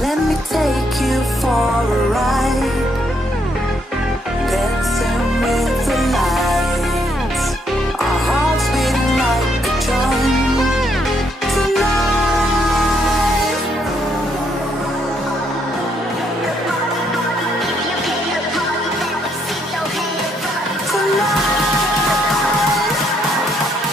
Let me take you for a ride.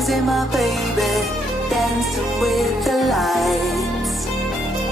crazy, my baby, dancing with the lights.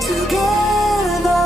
Together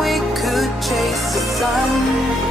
we could chase the sun.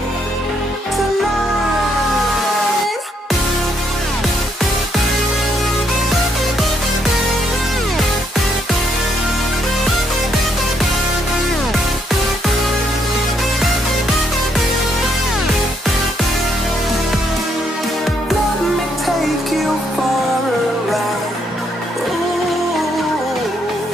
you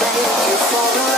thank you for a